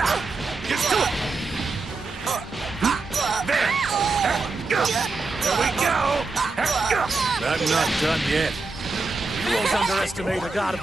Just do it! There! There we go! I'm not done yet. You won't underestimate a god of